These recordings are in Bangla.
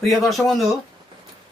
প্রিয় দর্শক বন্ধু,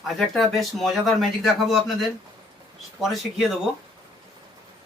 আজ একটা বেশ মজাদার ম্যাজিক দেখাবো আপনাদের। পরে শিখিয়ে দেবো।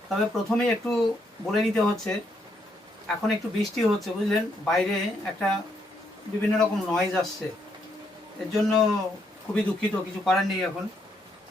তবে প্রথমেই একটু বলে নিতে হচ্ছে, এখন একটু বৃষ্টি হচ্ছে, বুঝলেন? বাইরে একটা বিভিন্ন রকম নয়েজ আসছে। এর জন্য খুবই দুঃখিত, কিছু করার নেই এখন।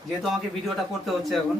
যেহেতু আমাকে ভিডিওটা করতে হচ্ছে এখন।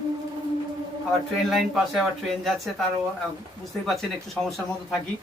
আবার ট্রেন লাইন পাশে আবার ট্রেন যাচ্ছে তারও বুঝতেই পারছেন, একটু সমস্যার মতো থাকি।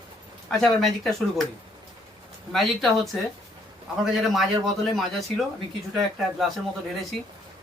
আচ্ছা আবার ম্যাজিকটা শুরু করি। ম্যাজিকটা হচ্ছে আমার কাছে একটা মাজার বোতলে মাজা ছিল। আমি কিছুটা একটা গ্লাসের মতো ঢেলেছি।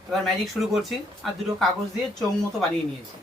এবার ম্যাজিক শুরু করছি। আর দুটো কাগজ দিয়ে চোং মতো বানিয়ে নিয়েছি।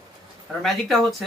আর ম্যাজিকটা হচ্ছে,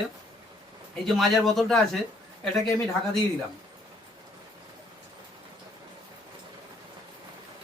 এই যে মাজার বোতলটা আছে, এটাকে আমি ঢাকা দিয়ে দিলাম।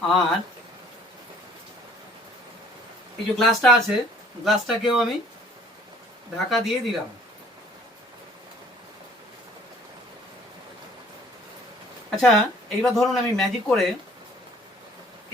আর এই যে গ্লাসটা আছে, গ্লাসটাকেও আমি ঢাকা দিয়ে দিলাম। আচ্ছা এইবার ধরুন আমি ম্যাজিক করে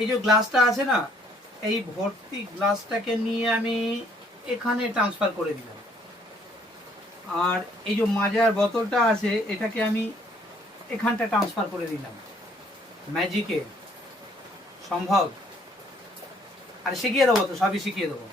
এই যে গ্লাসটা আছে না, এই ভর্তি গ্লাসটাকে নিয়ে আমি এখানে ট্রান্সফার করে দিলাম। আর এই যে মাজার বোতলটা আছে, এটাকে আমি এখানটা ট্রান্সফার করে দিলাম। ম্যাজিকে সম্ভব? আর শিখিয়ে দেবো তো, সবই শিখিয়ে দেবো।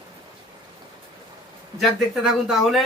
যাক, দেখতে থাকুন তাহলে।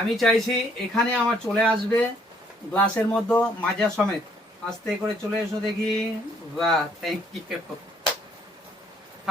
আমি চাইছি এখানে আমার চলে আসবে গ্লাসের মধ্যে মাজা সমেত। আস্তে করে চলে এসো দেখি। বাহ থ্যাংক ইউ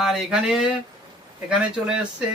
আর এখানে এখানে চলে এসছে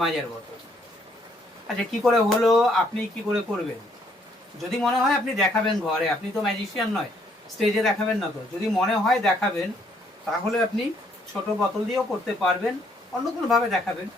মাজার বোতল। আচ্ছা কি করে হলো? আপনি কি করে করবেন? যদি মনে হয় আপনি দেখাবেন ঘরে, আপনি তো ম্যাজিশিয়ান নয় স্টেজে দেখাবেন না তো। যদি মনে হয় দেখাবেন, তাহলে আপনি ছোট বোতল দিয়েও করতে পারবেন অন্য কোনোভাবে দেখাবেন।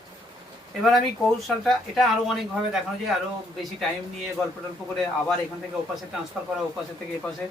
এবার আমি কৌশলটা, এটা আরও অনেকভাবে দেখানো যায়, আরও বেশি টাইম নিয়ে গল্প টল্প করে আবার এখান থেকে ওপাশে ট্রান্সফার করা, ওপাশে থেকে এপাশে।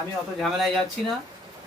আমি অত ঝামেলায় যাচ্ছি না,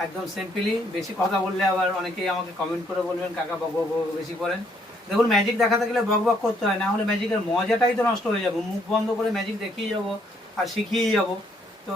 একদম সিম্পলি বেশি কথা বললে আবার অনেকেই আমাকে কমেন্ট করে বলবেন, কাকা বক বক বক বেশি করেন। দেখুন ম্যাজিক দেখাতে গেলে বক বক করতে হয়, না হলে ম্যাজিকের মজাটাই তো নষ্ট হয়ে যাবে। মুখ বন্ধ করে ম্যাজিক দেখিয়ে যাব আর শিখিয়ে যাব। তো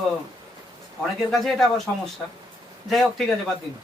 অনেকের কাছে এটা আবার সমস্যা। যাই হোক, ঠিক আছে, বাদ দিন।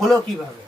হলো কীভাবে?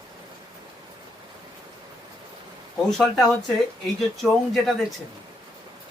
কৌশলটা হচ্ছে এই যে চোং যেটা দেখছেন,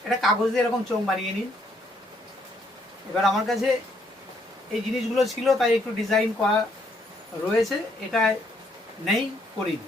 এটা কাগজ দিয়ে এরকম চোং বানিয়ে নিন। এবার আমার কাছে এই জিনিসগুলো ছিল, তাই একটু ডিজাইন করা রয়েছে, এটা নেই, করিনি।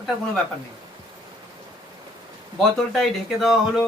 ওটা কোনো ব্যাপার নেই। বোতলটাই ঢেকে দেওয়া হলো।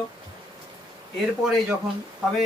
এরপরে যখন, তবে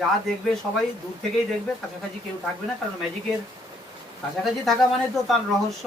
যা দেখবে সবাই, দূর থেকেই দেখবে, কাছাকাছি কেউ থাকবে না, কারণ ম্যাজিকের কাছাকাছি থাকা মানে তো তার রহস্য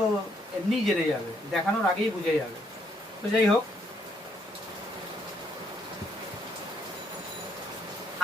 এমনি জেনে যাবে, দেখানোর আগেই বুঝে যাবে। তো যাই হোক।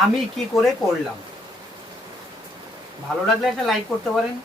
আমি কি করে করলাম? ভালো লাগলে একটা লাইক করতে পারেন।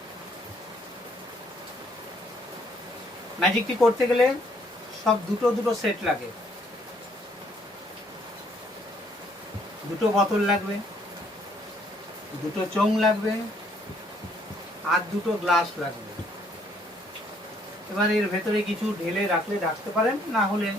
ম্যাজিকটি করতে গেলে সব দুটো দুটো সেট লাগে। দুটো বোতল লাগবে, দুটো চোং লাগবে, আর দুটো গ্লাস লাগবে। এবার এর ভেতরে কিছু ঢেলে রাখলে রাখতে পারেন, না হলে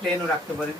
প্লেনও রাখতে পারেন।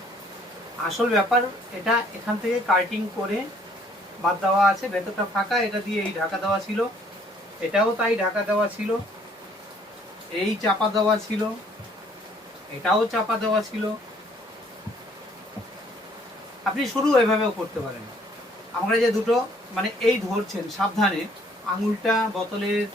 আসল ব্যাপার এটা, এখান থেকে কাটিং করে বাদ দেওয়া আছে, ভেতরটা ফাঁকা, এটা দিয়ে এই ঢাকা দেওয়া ছিল। এটাও তাই ঢাকা দেওয়া ছিল। এই চাপা দেওয়া ছিল। এটাও চাপা দেওয়া ছিল। আপনি শুরু এভাবেও করতে পারেন। আমরা যে দুটো মানে এই ধরছেন, সাবধানে আঙুলটা, বোতলের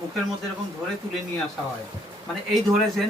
মুখের মধ্যে এরকম ধরে তুলে নিয়ে আসা হয়। মানে এই ধরেছেন,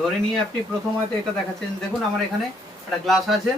ধরে নিয়ে আপনি প্রথম হয়তো এটা দেখাচ্ছেন। দেখুন আমার এখানে একটা গ্লাস আছে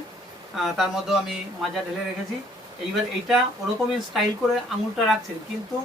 তার মধ্যেও আমি মাজা ঢেলে রেখেছি। এইবার এইটা ওরকমই স্টাইল করে আঙুলটা রাখছেন, কিন্তু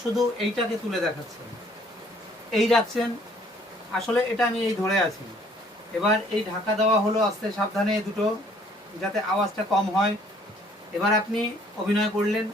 শুধু এইটাকে তুলে দেখাচ্ছেন। এই রাখছেন, আসলে এটা আমি এই ধরে আছি। এবার এই ঢাকা দেওয়া হলো আস্তে সাবধানে দুটো, যাতে আওয়াজটা কম হয়। এবার আপনি অভিনয় করলেন,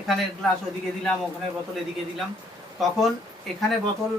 এখানে গ্লাস ওদিকে দিলাম ওখানে বোতল এদিকে দিলাম। তখন এখানে বোতল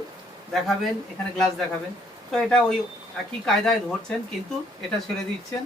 দেখাবেন, এখানে গ্লাস দেখাবেন। তো এটা ওই একই কায়দায় ধরছেন, কিন্তু এটা ছেড়ে দিচ্ছেন,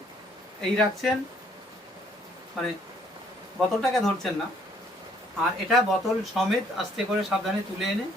এই রাখছেন মানে বোতলটাকে ধরছেন না। আর এটা বোতল সমেত আস্তে করে সাবধানে তুলে এনে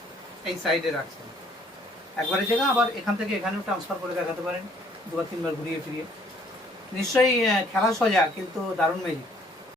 এই সাইডে রাখছেন। একবারে জায়গা আবার এখান থেকে এখানেও ট্রান্সফার করে দেখাতে পারেন, দুবার তিনবার ঘুরিয়ে ফিরিয়ে। নিশ্চয়ই খেলা সোজা, কিন্তু দারুণ ম্যাজিক